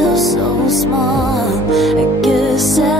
feel so small. I guess I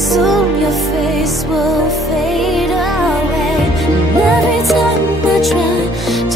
soon your face will fade away. And every time I try